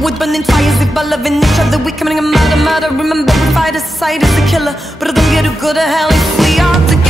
burning fires if by loving each other we committing a murder, murder. Remember we fight a society as a killer, but I don't get to go to hell if we are together.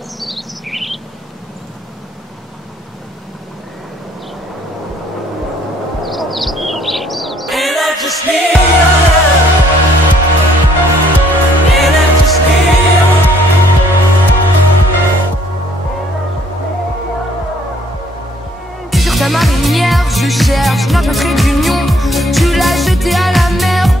Sur ta marinière, je cherche notre trait d'union. Tu l'as jeté à la mer.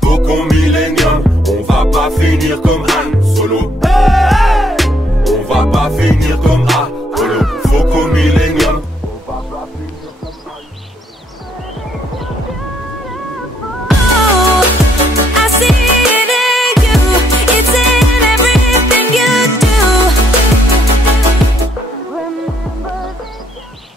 à Millennium, on va pas finir comme Solo.